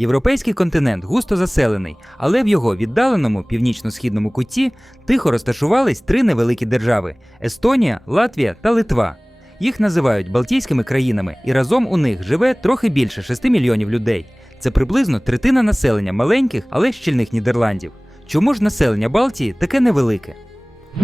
Європейський континент густо заселений, але в його віддаленому північно-східному куті тихо розташувались три невеликі держави: Естонія, Латвія та Литва. Їх називають Балтійськими країнами, і разом у них живе трохи більше 6 мільйонів людей. Це приблизно третина населення маленьких, але щільних Нідерландів. Чому ж населення Балтії таке невелике?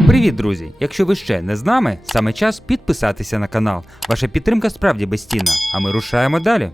Привіт, друзі! Якщо ви ще не з нами, саме час підписатися на канал. Ваша підтримка справді безцінна, а ми рушаємо далі.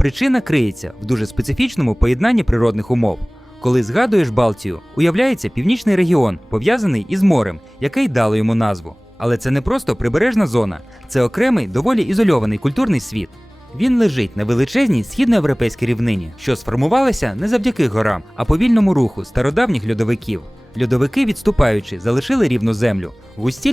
Причина криється в дуже специфічному поєднанні природних умов. Коли згадуєш Балтію, уявляється північний регіон, пов'язаний із морем, яке й дало йому назву. Але це не просто прибережна зона, це окремий, доволі ізольований культурний світ. Він лежить на величезній східноєвропейській рівнині, що сформувалася не завдяки горам, а повільному руху стародавніх льодовиків. Льодовики, відступаючи, залишили рівну землю, густі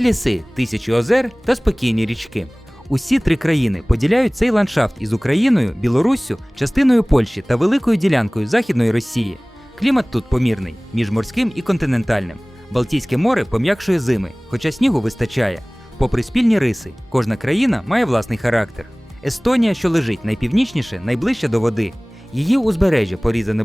ліси, тисячі озер та спокійні річки. Усі три країни поділяють цей ландшафт із Україною, Білоруссю, частиною Польщі та великою ділянкою Західної Росії. Клімат тут помірний між морським і континентальним. Балтійське море пом'якшує зими, хоча снігу вистачає. Попри спільні риси, кожна країна має власний характер. Естонія, що лежить найпівнічніше, найближче до води. Її узбережжя порізане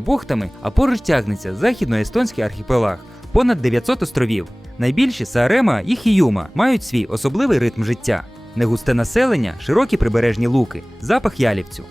бухтами, а поруч тягнеться західноестонський архіпелаг, понад 900 островів. Найбільші Саарема і Хіюма мають свій особливий ритм життя. Негусте населення, широкі прибережні луки, запах ялівцю.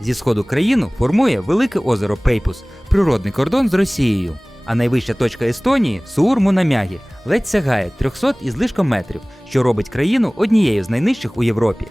Зі сходу країну формує велике озеро Пейпус, природний кордон з Росією. А найвища точка Естонії Суур Мунамягі, ледь сягає 300 із лишком метрів, що робить країну однією з найнижчих у Європі.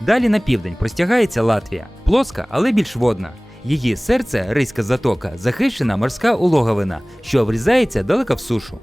Далі на південь простягається Латвія, плоска, але більш водна. Її серце, Ризька затока, захищена морська улоговина, що врізається далеко в сушу.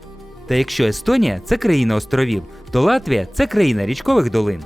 Та якщо Естонія це країна островів, то Латвія це країна річкових долин.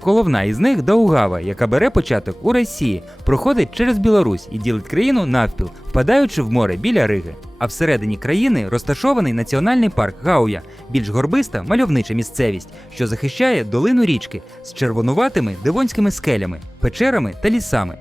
Головна із них Даугава, яка бере початок у Росії, проходить через Білорусь і ділить країну навпіл, впадаючи в море біля Риги. А всередині країни розташований національний парк Гауя, більш горбиста мальовнича місцевість, що захищає долину річки з червонуватими дивонськими скелями, печерами та лісами.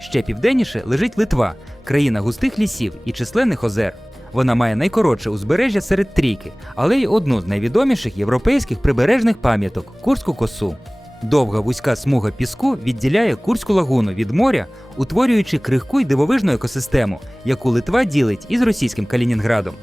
Ще південніше лежить Литва, країна густих лісів і численних озер. Вона має найкоротше узбережжя серед трійки, але й одну з найвідоміших європейських прибережних пам'яток Курську косу. Довга вузька смуга піску відділяє Курську лагуну від моря, утворюючи крихку й дивовижну екосистему, яку Литва ділить із російським Калінінградом.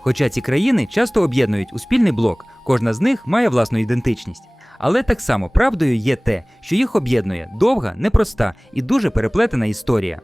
Хоча ці країни часто об'єднують у спільний блок, кожна з них має власну ідентичність. Але так само правдою є те, що їх об'єднує довга, непроста і дуже переплетена історія.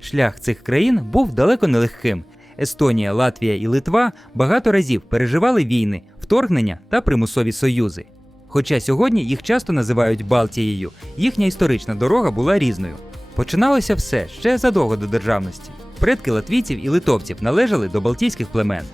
Шлях цих країн був далеко нелегким. Естонія, Латвія і Литва багато разів переживали війни, вторгнення та примусові союзи. Хоча сьогодні їх часто називають Балтією, їхня історична дорога була різною. Починалося все ще задовго до державності. Предки латвійців і литовців належали до балтійських племен.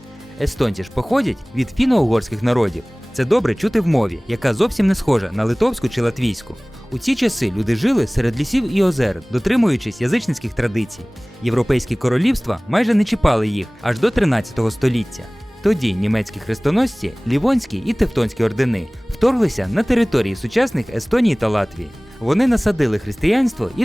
Естонці ж походять від фіно-угорських народів. Це добре чути в мові, яка зовсім не схожа на литовську чи латвійську. У ці часи люди жили серед лісів і озер, дотримуючись язичницьких традицій. Європейські королівства майже не чіпали їх аж до 13 століття. Тоді німецькі хрестоносці, лівонські і тевтонські ордени вторглися на території сучасних Естонії та Латвії. Вони насадили християнство і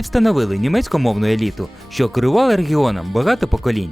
встановили німецькомовну еліту, що керувала регіоном багато поколінь.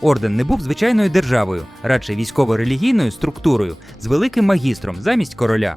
Орден не був звичайною державою, радше військово-релігійною структурою з великим магістром замість короля.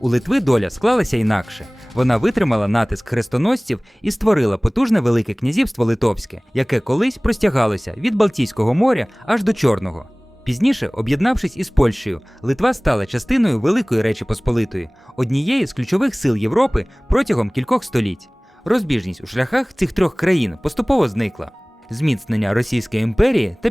У Литви доля склалася інакше. Вона витримала натиск хрестоносців і створила потужне велике князівство Литовське, яке колись простягалося від Балтійського моря аж до Чорного. Пізніше, об'єднавшись із Польщею, Литва стала частиною Великої Речі Посполитої, однієї з ключових сил Європи протягом кількох століть. Розбіжність у шляхах цих трьох країн поступово зникла. Зміцнення Російської імперії та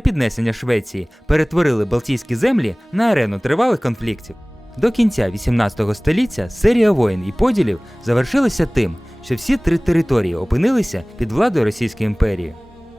піднесення Швеції перетворили Балтійські землі на арену тривалих конфліктів. До кінця 18 століття серія воєн і поділів завершилася тим, що всі три території опинилися під владою Російської імперії.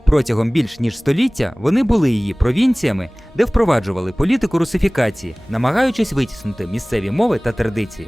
Протягом більш ніж століття вони були її провінціями, де впроваджували політику русифікації, намагаючись витіснути місцеві мови та традиції.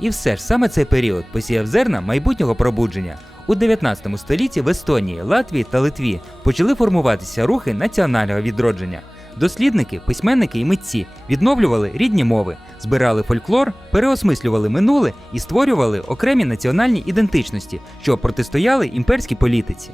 І все ж саме цей період посіяв зерна майбутнього пробудження. У 19 столітті в Естонії, Латвії та Литві почали формуватися рухи національного відродження. Дослідники, письменники і митці відновлювали рідні мови, збирали фольклор, переосмислювали минуле і створювали окремі національні ідентичності, що протистояли імперській політиці.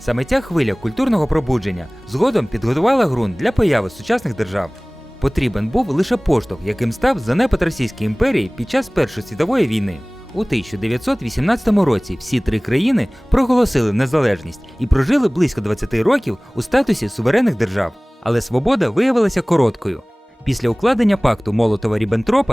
Саме ця хвиля культурного пробудження згодом підготувала ґрунт для появи сучасних держав. Потрібен був лише поштовх, яким став занепад Російської імперії під час Першої світової війни. У 1918 році всі три країни проголосили незалежність і прожили близько 20 років у статусі суверенних держав. Але свобода виявилася короткою. Після укладення пакту Молотова Ріббентропа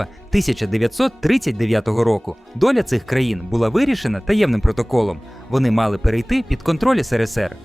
1939 року доля цих країн була вирішена таємним протоколом. Вони мали перейти під контроль СРСР.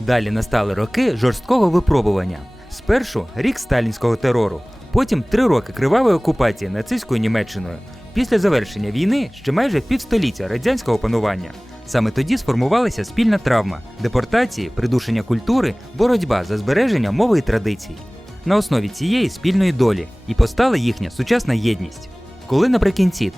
Далі настали роки жорсткого випробування. Спершу рік сталінського терору, потім три роки кривавої окупації нацистською Німеччиною. Після завершення війни ще майже півстоліття радянського панування. Саме тоді сформувалася спільна травма, депортації, придушення культури, боротьба за збереження мови і традицій. На основі цієї спільної долі і постала їхня сучасна єдність. Коли наприкінці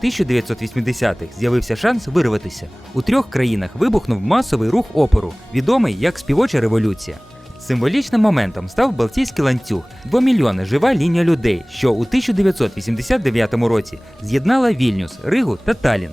1980-х з'явився шанс вирватися, у трьох країнах вибухнув масовий рух опору, відомий як співоча революція. Символічним моментом став Балтійський ланцюг, двомільйонна жива лінія людей, що у 1989 році з'єднала Вільнюс, Ригу та Талін.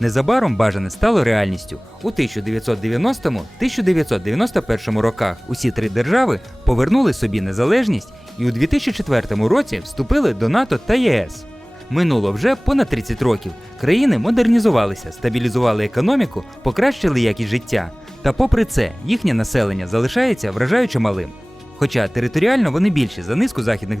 Незабаром бажане стало реальністю. У 1990-1991 роках усі три держави повернули собі незалежність і у 2004 році вступили до НАТО та ЄС. Минуло вже понад 30 років. Країни модернізувалися, стабілізували економіку, покращили якість життя. Та попри це, їхнє населення залишається вражаюче малим. Хоча територіально вони більші за низку західних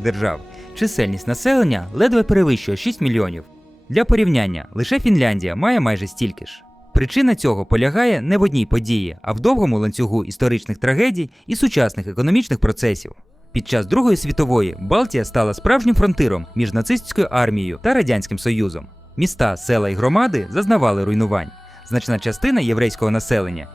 держав, чисельність населення ледве перевищує 6 мільйонів. Для порівняння, лише Фінляндія має майже стільки ж. Причина цього полягає не в одній події, а в довгому ланцюгу історичних трагедій і сучасних економічних процесів. Під час Другої світової Балтія стала справжнім фронтиром між нацистською армією та Радянським Союзом. Міста, села і громади зазнавали руйнувань. Значна частина єврейського населення,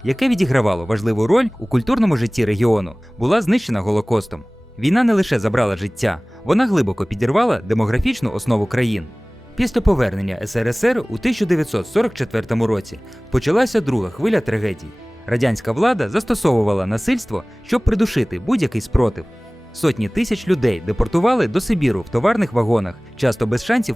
яке відігравало важливу роль у культурному житті регіону, була знищена Голокостом. Війна не лише забрала життя, вона глибоко підірвала демографічну основу країн. Після повернення СРСР у 1944 році почалася друга хвиля трагедій. Радянська влада застосовувала насильство, щоб придушити будь-який спротив. Сотні тисяч людей депортували до Сибіру в товарних вагонах, часто без шансів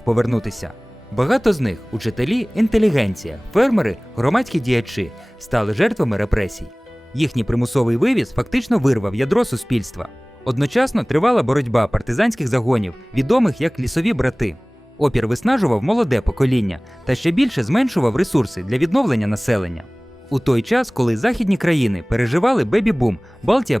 повернутися. Багато з них учителі, інтелігенція, фермери, громадські діячі стали жертвами репресій. Їхній примусовий вивіз фактично вирвав ядро суспільства. Одночасно тривала боротьба партизанських загонів, відомих як лісові брати. Опір виснажував молоде покоління та ще більше зменшував ресурси для відновлення населення. У той час, коли західні країни переживали бебі-бум, Балтія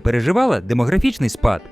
переживала демографічний спад.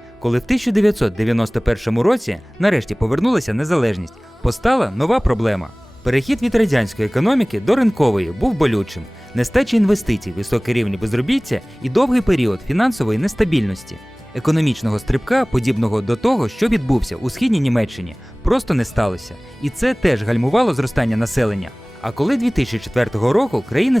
Коли в 1991 році нарешті повернулася незалежність, постала нова проблема. Перехід від радянської економіки до ринкової був болючим, нестача інвестицій, високий рівень безробіття і довгий період фінансової нестабільності. Економічного стрибка, подібного до того, що відбувся у східній Німеччині, просто не сталося, і це теж гальмувало зростання населення. А коли 2004 року країни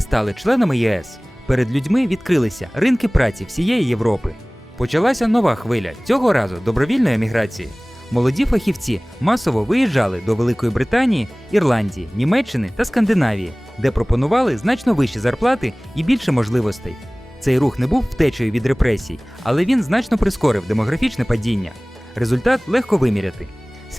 стали членами ЄС, перед людьми відкрилися ринки праці всієї Європи. Почалася нова хвиля цього разу добровільної еміграції. Молоді фахівці масово виїжджали до Великої Британії, Ірландії, Німеччини та Скандинавії, де пропонували значно вищі зарплати і більше можливостей. Цей рух не був втечею від репресій, але він значно прискорив демографічне падіння. Результат легко виміряти. З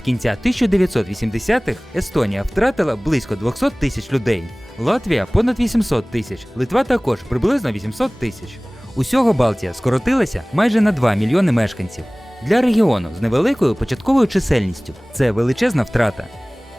кінця 1980-х Естонія втратила близько 200 тисяч людей, Латвія понад 800 тисяч, Литва також приблизно 800 тисяч. Усього Балтія скоротилася майже на 2 мільйони мешканців. Для регіону з невеликою початковою чисельністю це величезна втрата.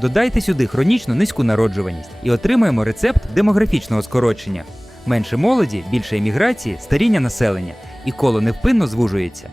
Додайте сюди хронічно низьку народжуваність і отримаємо рецепт демографічного скорочення. Менше молоді, більше еміграції, старіння населення, і коло невпинно звужується.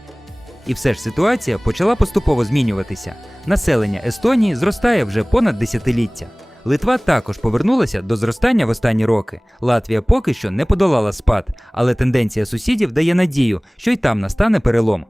І все ж ситуація почала поступово змінюватися. Населення Естонії зростає вже понад десятиліття. Литва також повернулася до зростання в останні роки. Латвія поки що не подолала спад, але тенденція сусідів дає надію, що й там настане перелом.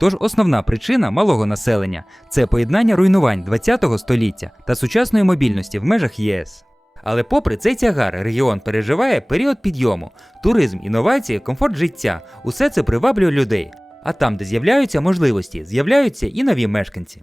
Тож основна причина малого населення це поєднання руйнувань ХХ століття та сучасної мобільності в межах ЄС. Але попри цей тягар, регіон переживає період підйому, туризм, інновації, комфорт життя усе це приваблює людей. А там, де з'являються можливості, з'являються і нові мешканці.